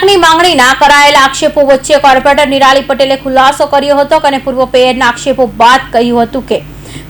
લાખની માંગણી ના કરાયેલા આક્ષેપો વચ્ચે કોર્પોરેટર નિરાલી પટેલે ખુલાસો કર્યો હતો અને પૂર્વ પેયરના આક્ષેપો બાદ કહ્યું હતું કે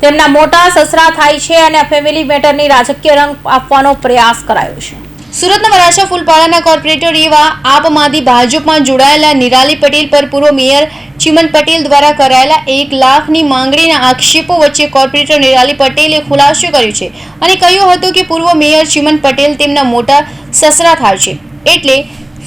તેમના મોટા સસરા થાય છે અને ફેમિલી મેટરની રાજકીય રંગ આપવાનો પ્રયાસ કરાયો છે. સુરતના વરાછા ફૂલપાડાના કોર્પોરેટર એવા આપમાંથી ભાજપમાં જોડાયેલા નિરાલી પટેલ પર પૂર્વ મેયર ચિમન પટેલ દ્વારા કરાયેલા એક લાખની માંગણીના આક્ષેપો વચ્ચે કોર્પોરેટર નિરાલી પટેલે ખુલાસો કર્યો છે અને કહ્યું હતું કે પૂર્વ મેયર ચિમન પટેલ તેમના મોટા સસરા થાય છે. એટલે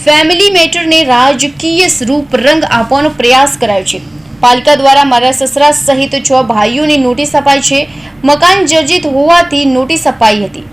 ફેમિલી મેટરને રાજકીય રૂપ રંગ આપવાનો પ્રયાસ કરાયો છે. પાલિકા દ્વારા મારા સસરા સહિત છ ભાઈઓની નોટિસ અપાઈ છે. મકાન જર્જિત હોવાથી નોટિસ અપાઈ હતી.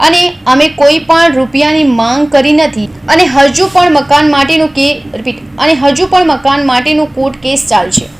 અને અમે કોઈ પણ રૂપિયાની માંગ કરી નથી. અને હજુ પણ મકાન માટેનું કે રિપીટ અને હજુ પણ મકાન માટેનું કોર્ટ કેસ ચાલશે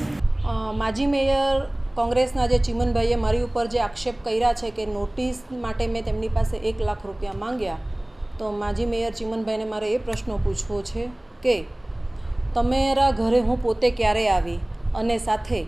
માજી મેયર કોંગ્રેસના જે ચિમનભાઈએ મારી ઉપર જે આક્ષેપ કર્યા છે કે નોટિસ માટે મેં તેમની પાસે એક લાખ રૂપિયા માંગ્યા તો માજી મેયર ચિમનભાઈને મારે એ પ્રશ્ન પૂછવો છે કે, તમારા ઘરે હું પોતે ક્યારે આવી? અને સાથે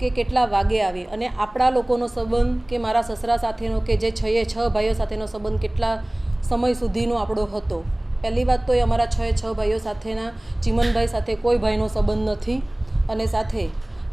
કે કેટલા વાગે આવી? અને આપણા લોકોનો સંબંધ કે મારા સસરા સાથેનો કે જે છએ છ ભાઈઓ સાથેનો સંબંધ કેટલા સમય સુધીનો આપણો હતો? પહેલી વાત તો એ અમારા છ છ ભાઈઓ સાથેના ચિમનભાઈ સાથે કોઈ ભાઈનો સંબંધ નથી. અને સાથે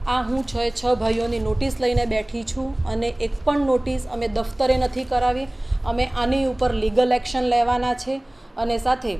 આ હું છ છ ભાઈઓની નોટિસ લઈને બેઠી છું અને એક પણ નોટિસ અમે દફતરે નથી કરાવી. અમે આની ઉપર લીગલ એક્શન લેવાના છે અને સાથે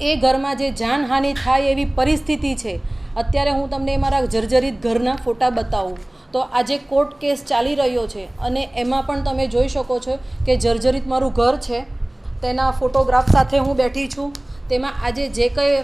એ ઘરમાં જે જાનહાનિ થાય એવી પરિસ્થિતિ છે, અત્યારે હું તમને મારા જર્જરિત ઘરના ફોટા બતાવું. તો આજે કોર્ટ કેસ ચાલી રહ્યો છે અને એમાં પણ તમે જોઈ શકો છો કે જર્જરિત મારું ઘર છે. તેના ફોટોગ્રાફ સાથે હું બેઠી છું. તેમાં આજે જે કંઈ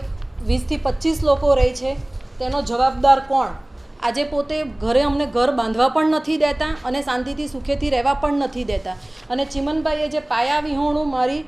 વીસથી પચીસ લોકો રહે છે, તેનો જવાબદાર કોણ? આજે પોતે ઘરે અમને ઘર બાંધવા પણ નથી દેતા અને શાંતિથી સુખેથી રહેવા પણ નથી દેતા. અને ચિમનભાઈએ જે પાયા વિહોણું મારી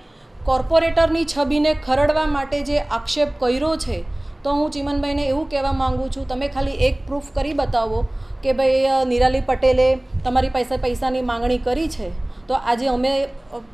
કોર્પોરેટરની છબીને ખરડવા માટે જે આક્ષેપ કર્યો છે, તો હું ચિમનભાઈને એવું કહેવા માગું છું, તમે ખાલી એક પ્રૂફ કરી બતાવો કે ભાઈ નિરાલી પટેલે તમારી પાસે પૈસાની માંગણી કરી છે? તો આજે અમે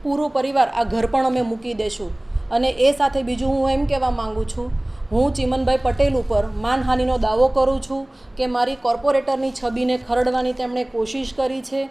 પૂરો પરિવાર આ ઘર પણ અમે મૂકી દેશું. અને એ સાથે બીજું હું એમ કહેવા માગું છું હું ચિમનભાઈ પટેલ ઉપર માનહાનિનો દાવો કરું છું કે મારી કોર્પોરેટરની છબીને ખરડવાની તેમણે કોશિશ કરી છે.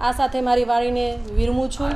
આ સાથે મારી વાણીને વિરમું છું.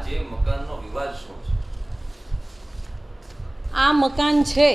આ મકાન છે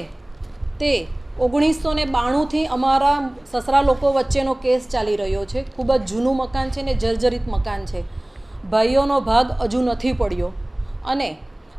તે ઓગણીસો ને બાણુંથી અમારા સસરા લોકો વચ્ચેનો કેસ ચાલી રહ્યો છે. ખૂબ જ જૂનું મકાન છે ને જર્જરિત મકાન છે. ભાઈઓનો ભાગ હજુ નથી પડ્યો. અને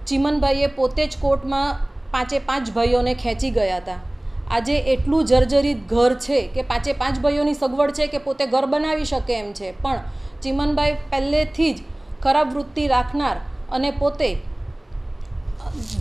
ચિમનભાઈએ પોતે જ કોર્ટમાં પાંચે પાંચ ભાઈઓને ખેંચી ગયા હતા. આજે એટલું જર્જરિત ઘર છે કે પાંચે પાંચ ભાઈઓની સગવડ છે કે પોતે ઘર બનાવી શકે એમ છે. પણ ચિમનભાઈ પહેલેથી જ ખરાબ વૃત્તિ રાખનાર અને પોતે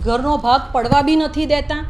ઘરનો ભાગ પડવા બી નથી દેતા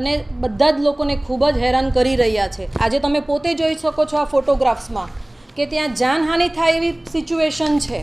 અને બધા જ લોકોને ખૂબ જ હેરાન કરી રહ્યા છે. આજે તમે પોતે જોઈ શકો છો આ ફોટોગ્રાફ્સમાં કે ત્યાં જાનહાનિ થાય એવી સિચ્યુએશન છે.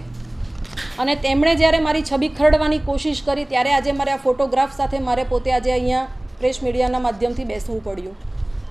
અને તેમણે જ્યારે મારી છબી ખરડવાની કોશિશ કરી ત્યારે આજે મારે આ ફોટોગ્રાફ સાથે મારે પોતે આજે અહીંયા પ્રેસ મીડિયાના માધ્યમથી બેસવું પડ્યું.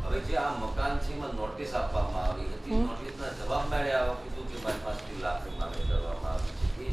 હવે જે આ મકાન છે એમાં નોટિસ આપવામાં આવી હતી. નોટિસના જવાબ મળ્યા કીધું કે મારી પાસેથી લાખની કરવામાં આવી છે.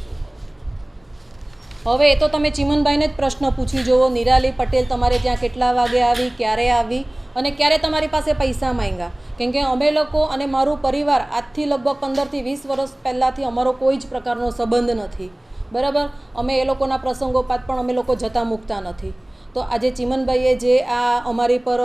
એ હવે એ તો તમે ચિમનભાઈને જ પ્રશ્ન પૂછી જુઓ નિરાલી પટેલ તમારે ત્યાં કેટલા વાગે આવી ક્યારે આવી? અને ક્યારે તમારી પાસે પૈસા માંગ્યા? કેમ કે અમે લોકો અને મારું પરિવાર આજથી લગભગ પંદરથી વીસ વર્ષ પહેલાંથી અમારો કોઈ જ પ્રકારનો સંબંધ નથી. બરાબર? અમે એ લોકોના પ્રસંગોપાત પણ અમે લોકો જતા મૂકતા નથી. તો આજે ચીમનભાઈએ જે આ અમારી પર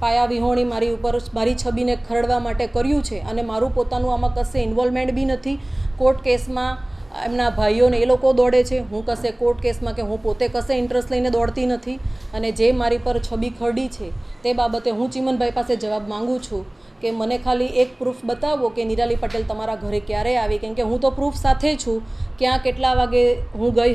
પાયા વિહોણી મારી ઉપર મારી છબીને ખરડવા માટે કર્યું છે અને મારું પોતાનું આમાં કશે ઇન્વોલ્વમેન્ટ બી નથી કોર્ટ કેસમાં એમના ભાઈઓને એ લોકો દોડે છે. હું કશે કોર્ટ કેસમાં કે હું પોતે કશે ઇન્ટરેસ્ટ લઈને દોડતી નથી અને જે મારી પર છબી ખરડી છે તે બાબતે હું ચિમનભાઈ પાસે જવાબ માગું છું કે મને ખાલી એક પ્રૂફ બતાવો કે નિરાલી પટેલ તમારા ઘરે ક્યારે આવી? કેમ કે હું તો પ્રૂફ સાથે છું. ક્યાં કેટલા વાગે હું ગઈ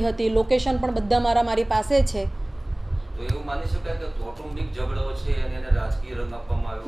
હતી? લોકેશન પણ બધા મારા મારી પાસે છે.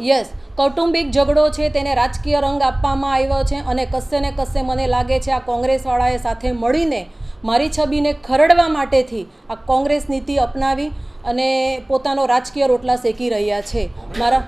યસ કૌટુંબિક ઝઘડો છે તેને રાજકીય રંગ આપવામાં આવ્યો છે અને કશે ને કશે મને લાગે છે આ કોંગ્રેસવાળાએ સાથે મળીને મારી છબીને ખરડવા માટેથી આ કોંગ્રેસ નીતિ અપનાવી અને પોતાનો રાજકીય રોટલા શેકી રહ્યા છે. મારા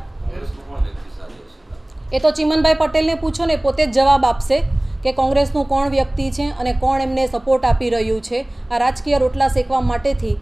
એ તો ચિમનભાઈ પટેલને પૂછો ને પોતે જ જવાબ આપશે કે કોંગ્રેસનું કોણ વ્યક્તિ છે અને કોણ એમને સપોર્ટ આપી રહ્યું છે. આ રાજકીય રોટલા શેકવા માટેથી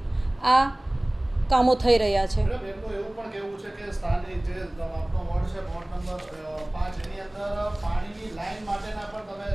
આ કામો થઈ રહ્યા છે. એવું પણ કહેવું છે કે સ્થાનિક જે આપનો વોર્ડ છે, વોર્ડ નંબર પાંચ અંદર પાણીની લાઈન માટેના પણ તમે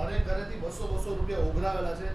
હરેક ઘરેથી બસો બસો રૂપિયા ઉઘરાવેલા છે.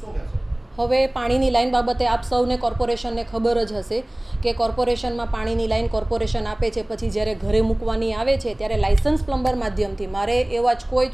શું કહેશો? હવે પાણીની લાઇન બાબતે આપ સૌને કોર્પોરેશનને ખબર જ હશે કે કોર્પોરેશનમાં પાણીની લાઇન કોર્પોરેશન આપે છે, પછી જ્યારે ઘરે મૂકવાની આવે છે, ત્યારે લાયસન્સ પ્લમ્બર માધ્યમથી. મારે એવા જ કોઈ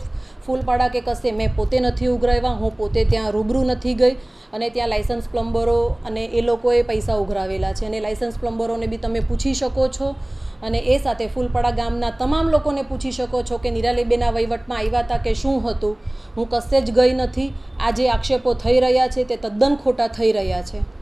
ફૂલપાડા કે કશે મેં પોતે નથી ઉઘરાવ્યા, હું પોતે ત્યાં રૂબરૂ નથી ગઈ અને ત્યાં લાયસન્સ પ્લમ્બરો અને એ લોકોએ પૈસા ઉઘરાવેલા છે. અને લાયસન્સ પ્લમ્બરોને બી તમે પૂછી શકો છો અને એ સાથે ફૂલપડા ગામના તમામ લોકોને પૂછી શકો છો કે નિરાલીબેના વહીવટમાં આવ્યા હતા કે શું હતું. હું કશે જ ગઈ નથી. આ જે આક્ષેપો થઈ રહ્યા છે, તે તદ્દન ખોટા થઈ રહ્યા છે.